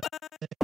bye.